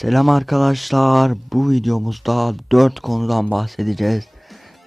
Selam arkadaşlar. Bu videomuzda 4 konudan bahsedeceğiz.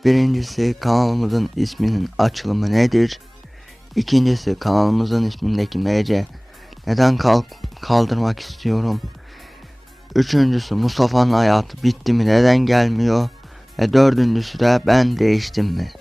Birincisi kanalımızın isminin açılımı nedir? İkincisi kanalımızın ismindeki MC neden kalk kaldırmak istiyorum? Üçüncüsü Mustafa'nın hayatı bitti mi neden gelmiyor? Ve dördüncüsü de ben değiştim mi?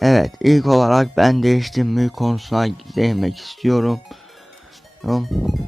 Evet ilk olarak ben değiştim mi konusuna değinmek istiyorum.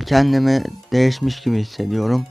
Kendimi değişmiş gibi hissediyorum.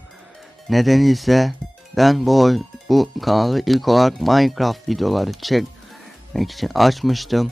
Nedeni ise ben bu bu kanalı ilk olarak Minecraft videoları çekmek için açmıştım.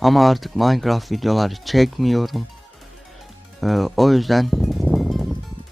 Ama artık Minecraft videoları çekmiyorum. Ee, o yüzden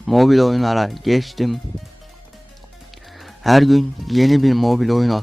mobil oyunlara geçtim. Her gün yeni bir mobil oyuna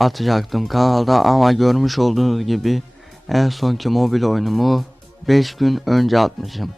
atacaktım kanalda ama görmüş olduğunuz gibi en sonki mobil oyunumu 5 gün önce atmışım.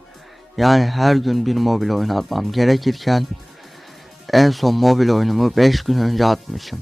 Yani her gün bir mobil oyun atmam gerekirken en son mobil oyunumu 5 gün önce atmışım.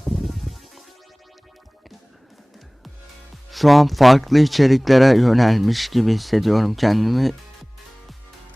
Şu an farklı içeriklere yönelmiş gibi hissediyorum kendimi.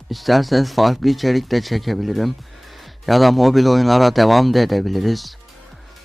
İsterseniz farklı içerik de çekebilirim. Ya da mobil oyunlara devam da edebiliriz.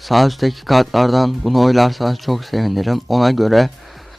Sağ üstteki kartlardan bunu oylarsanız çok sevinirim. Ona göre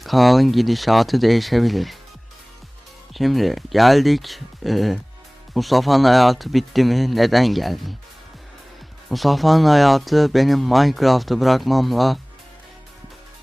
kanalın gidişatı değişebilir. Şimdi geldik. Ee, Mustafa'nın hayatı bitti mi? Neden gelmiyor? Mustafa'nın hayatı benim Minecraft'ı bırakmamla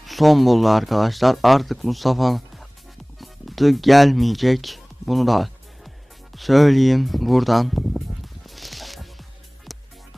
son buldu arkadaşlar. Artık Mustafa'nın gelmeyecek. Bunu da söyleyeyim buradan.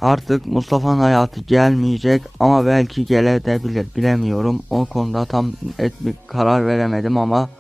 Artık Mustafa'nın hayatı gelmeyecek ama belki gelebilir bilemiyorum. O konuda tam et bir karar veremedim ama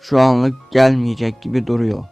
şu anlık gelmeyecek gibi duruyor.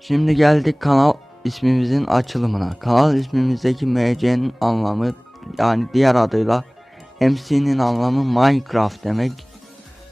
Şimdi geldik kanal ismimizin açılımına. Kanal ismimizdeki MC'nin anlamı yani diğer adıyla MC'nin anlamı Minecraft demek.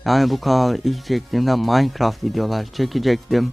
Yani bu kanalı ilk çektiğimde Minecraft videolar çekecektim.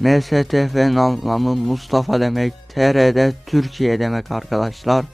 MSTF'nin anlamı Mustafa demek. TR'de Türkiye demek arkadaşlar.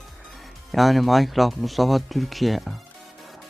Yani Minecraft Mustafa Türkiye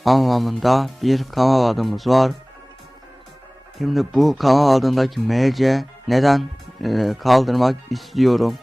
anlamında bir kanal adımız var. Şimdi bu kanal adındaki MC neden e, kaldırmak istiyorum?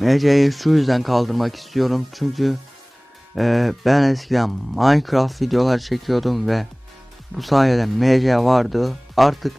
MC'yi şu yüzden kaldırmak istiyorum çünkü e, ben eskiden Minecraft videolar çekiyordum ve bu sayede MC vardı. Artık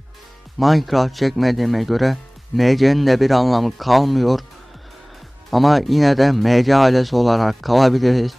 Minecraft çekmediğime göre MC'nin de bir anlamı kalmıyor. Ama yine de MC ailesi olarak kalabiliriz.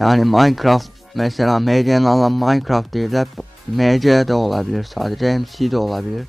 Yani Minecraft mesela MC'nin anlamı Minecraft değil de MC de olabilir sadece MC de olabilir.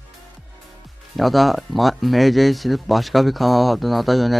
Ya da MC'yi silip başka bir kanal adına da yönelebilir.